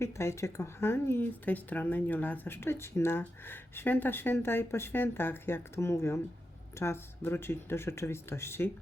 Witajcie kochani, z tej strony Niula ze Szczecina. Święta, święta i po świętach, jak to mówią. Czas wrócić do rzeczywistości,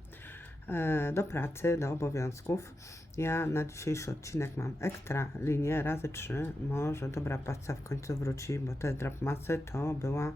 e, do pracy, do obowiązków. Ja na dzisiejszy odcinek mam ekstra linię razy trzy. Może dobra pasca w końcu wróci, bo te drapmasy to była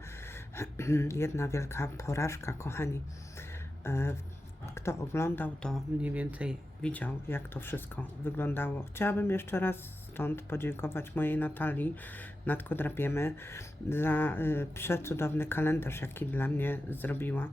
jedna wielka porażka, kochani. E, Kto oglądał, to mniej więcej widział, jak to wszystko wyglądało. Chciałabym jeszcze raz stąd podziękować mojej Natalii, Nadkodrapiemy, za y, przecudowny kalendarz, jaki dla mnie zrobiła.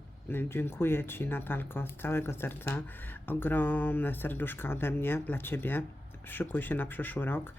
Dziękuję Ci, Natalko, z całego serca. Ogromne serduszka ode mnie dla Ciebie. Szykuj się na przyszły rok.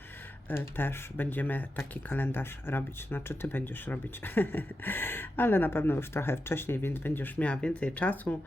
Y, Też będziemy taki kalendarz robić. Znaczy, Ty będziesz robić, ale na pewno już trochę wcześniej, więc będziesz miała więcej czasu.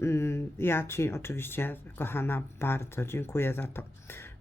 Mm, Ja Ci oczywiście, kochana, bardzo dziękuję za to.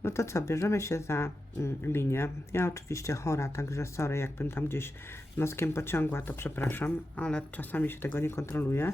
No to co, bierzemy się za mm, linię. Ja oczywiście chora, także sorry, jakbym tam gdzieś noskiem pociągła, to przepraszam, ale czasami się tego nie kontroluje.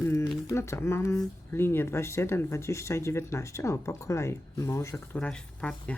Mm, No co, mam linię 21, 20 i 19. O, po kolei. Może któraś wpadnie.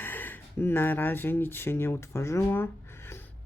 Na razie nic się nie utworzyło,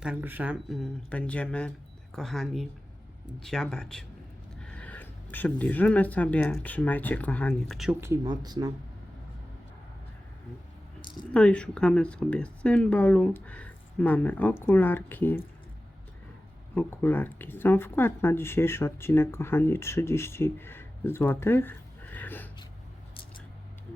także mm, będziemy, kochani, dziabać. Przybliżymy sobie. Trzymajcie, kochani, kciuki mocno. No i szukamy sobie symbolu. Mamy okularki. Okularki są. Wkład na dzisiejszy odcinek, kochani, 30 zł.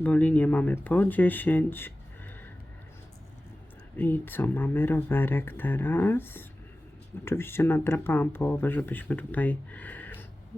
Bo linie mamy po 10. I co? Mamy rowerek teraz. Oczywiście nadrapałam połowę, żebyśmy tutaj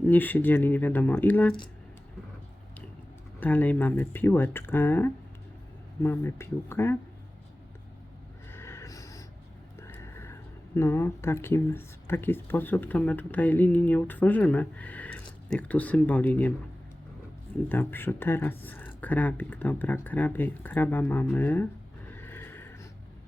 nie siedzieli nie wiadomo ile. Dalej mamy piłeczkę. Mamy piłkę. No, takim, w taki sposób to my tutaj linii nie utworzymy, jak tu symboli nie ma. Dobrze, teraz krabik. Dobra, krabie, kraba mamy.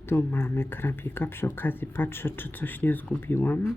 Tu mamy krabika. Przy okazji patrzę, czy coś nie zgubiłam.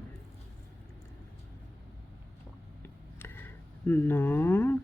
No.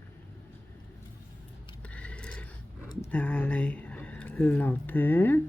Dalej lody.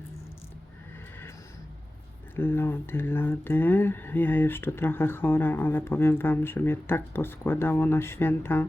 Lody, lody. Ja jeszcze trochę chora, ale powiem Wam, że mnie tak poskładało na święta,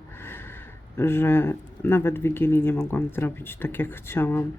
że nawet Wigilii nie mogłam zrobić tak jak chciałam.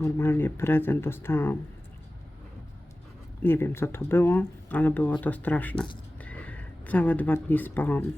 Normalnie prezent dostałam. Nie wiem co to było, ale było to straszne. Całe dwa dni spałam.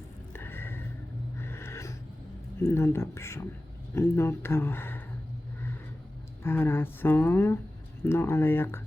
No dobrze. No to parasol. No ale jak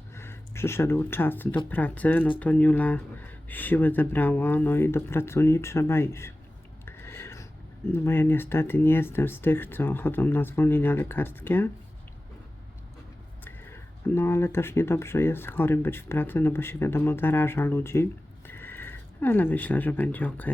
przyszedł czas do pracy, no to Niula siły zebrała, no i do pracowni trzeba iść. No bo ja niestety nie jestem z tych, co chodzą na zwolnienia lekarskie. No ale też niedobrze jest chorym być w pracy, no bo się wiadomo zaraża ludzi. Ale myślę, że będzie ok.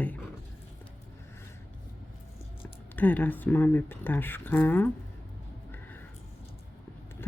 Teraz mamy ptaszka.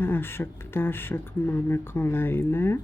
Ptaszek, ptaszek, mamy kolejny.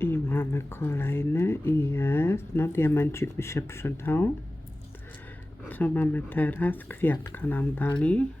I mamy kolejny i jest. No diamencik by się przydał. Co mamy teraz? Kwiatka nam dali.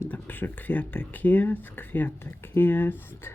Dobrze, kwiatek jest, kwiatek jest.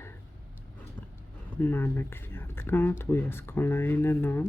Mamy kwiatka, tu jest kolejny, no.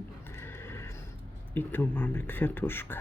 I tu mamy kwiatuszkę.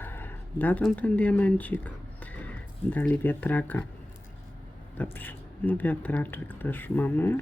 Dadzą ten diamencik. Dali wiatraka. Dobrze. No wiatraczek też mamy.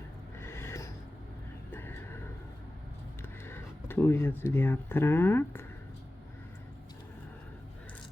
Tu jest wiatrak.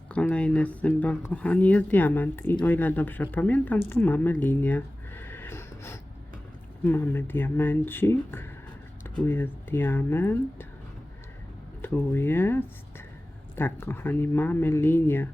Kolejny symbol, kochani, jest diament. I o ile dobrze pamiętam, tu mamy linię. Mamy diamencik. Tu jest diament. Tu jest. Tak, kochani, mamy linię.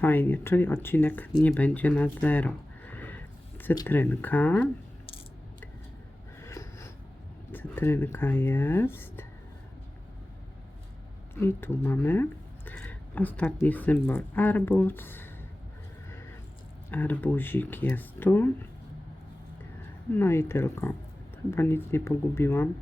Fajnie, czyli odcinek nie będzie na zero. Cytrynka. Cytrynka jest. I tu mamy ostatni symbol arbuz. Arbuzik jest tu. No i tylko. Chyba nic nie pogubiłam.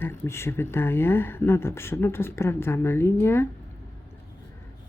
Tak mi się wydaje. No dobrze, no to sprawdzamy linię.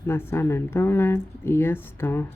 Na samym dole i jest to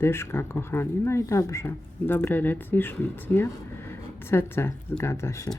dyszka, kochani. No i dobrze, dobry rycerz, nic nie. CC, zgadza się.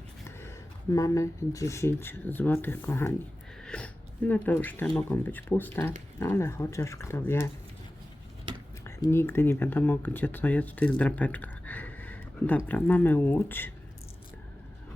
Mamy 10 zł, kochani. No to już te mogą być puste, ale chociaż kto wie, nigdy nie wiadomo, gdzie co jest w tych drapeczkach. Dobra, mamy łódź.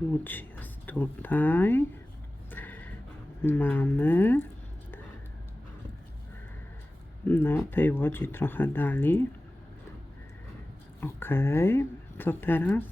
Łódź jest tutaj. Mamy. No, tej łodzi trochę dali. Ok. Co teraz?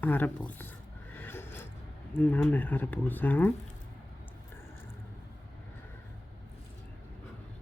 Arbuz. Mamy arbuza.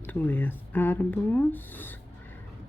Tu jest arbuz.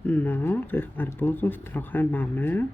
No, tych arbuzów trochę mamy.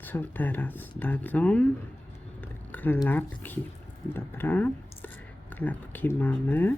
Co teraz dadzą? Klapki. Dobra. Klapki mamy.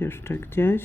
Jeszcze gdzieś.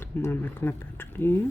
Tu mamy klapeczki.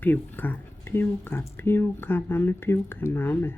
Piłka. Piłka, piłka. Mamy piłkę, mamy.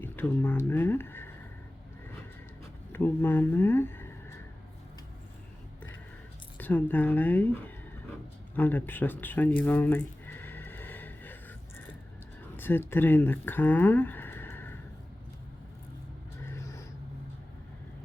I tu mamy. Tu mamy. Co dalej? Ale przestrzeni wolnej. Cytrynka.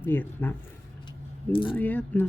Jedna. No jedna.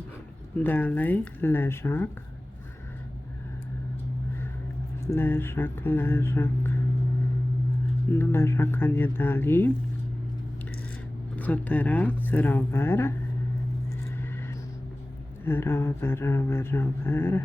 Dalej leżak. Leżak, leżak. No leżaka nie dali. Co teraz? Rower. Rower, rower, rower.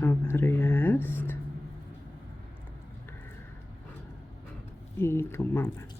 Rower jest. I tu mamy.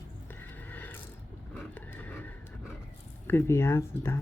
Gwiazda.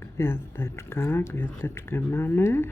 Gwiazdeczka. Gwiazdeczkę mamy.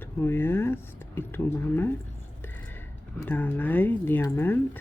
Tu jest. I tu mamy. Dalej. Diament.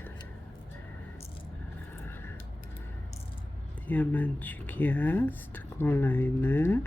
Diamencik jest. Kolejny.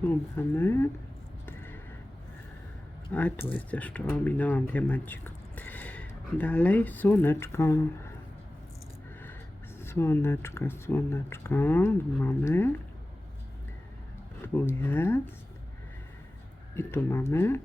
Tu mamy. A tu jest jeszcze, ominęłam diamencik. Dalej słoneczko. Słoneczko, słoneczko. Mamy. Tu jest. I tu mamy.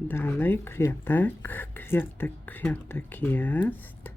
Dalej kwiatek. Kwiatek, kwiatek jest.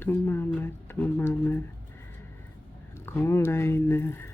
Tu mamy, tu mamy. Kolejny.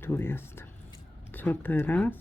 Tu jest. Co teraz?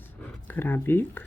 Krabik.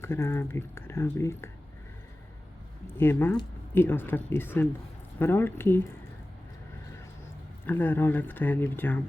Krabik, krabik. Nie ma. I ostatni symbol. Rolki. Ale rolek to ja nie widziałam.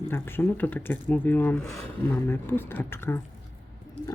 Dobrze, no to tak jak mówiłam, mamy pustaczka.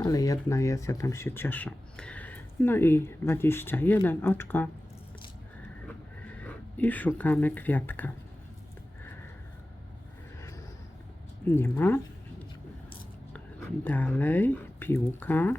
Ale jedna jest, ja tam się cieszę. No i 21 oczka. I szukamy kwiatka. Nie ma. Dalej piłka.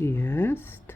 Jest.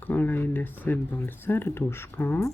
Kolejny symbol serduszko.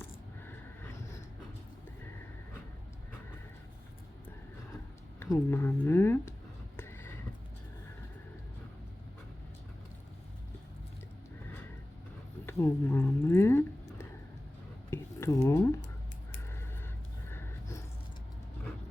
Tu mamy. Tu mamy. Tu.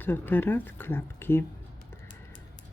Co teraz? Klapki.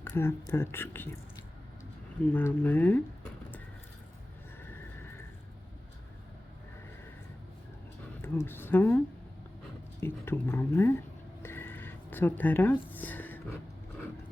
Klapeczki. Mamy. Tu są. I tu mamy. Co teraz?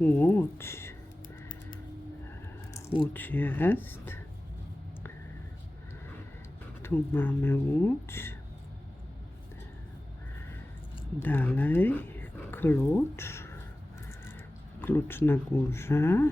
Łódź. Łódź jest. Tu mamy łódź. Dalej klucz. Klucz na górze.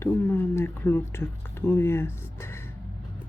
Tu mamy kluczyk, tu jest.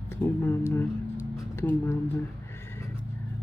Tu mamy, tu mamy.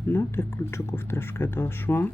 No, tych kluczyków troszkę doszło.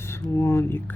Słonik.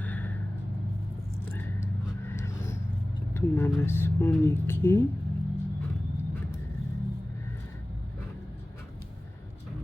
Tu mamy słoniki.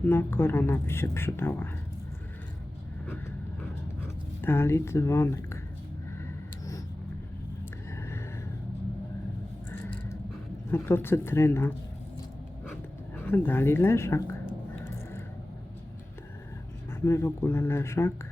No, korona by się przydała. Dali dzwonek. No to cytryna. A Dali leżak. Mamy w ogóle leżak.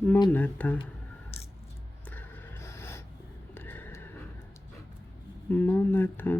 Moneta. Moneta.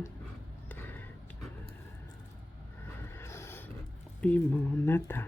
I moneta.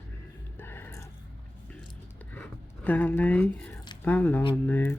Dalej balony.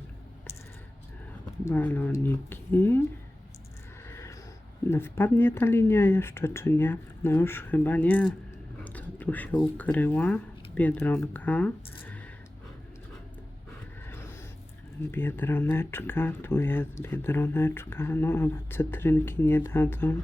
Baloniki. No wpadnie ta linia jeszcze, czy nie? No już chyba nie. Co tu się ukryła? Biedronka. Biedroneczka, tu jest biedroneczka, no ale cytrynki nie dadzą.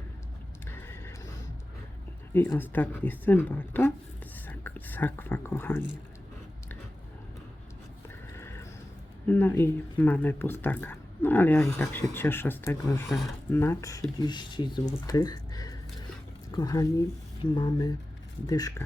I ostatni symbol to sak sakwa, kochani. No i mamy pustaka. No ale ja i tak się cieszę z tego, że na 30 zł, kochani, mamy dyszkę.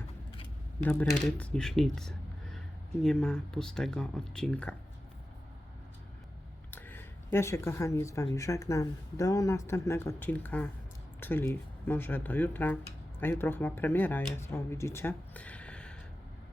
Dobre ryc niż nic. Nie ma pustego odcinka. Ja się, kochani, z Wami żegnam. Do następnego odcinka, czyli może do jutra. A jutro chyba premiera jest, o widzicie.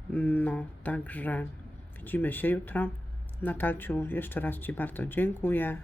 No, także widzimy się jutro. Natalciu, jeszcze raz Ci bardzo dziękuję.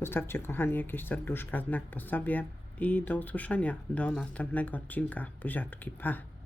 Zostawcie, kochani, jakieś serduszka, znak po sobie. I do usłyszenia do następnego odcinka. Buziaczki, pa!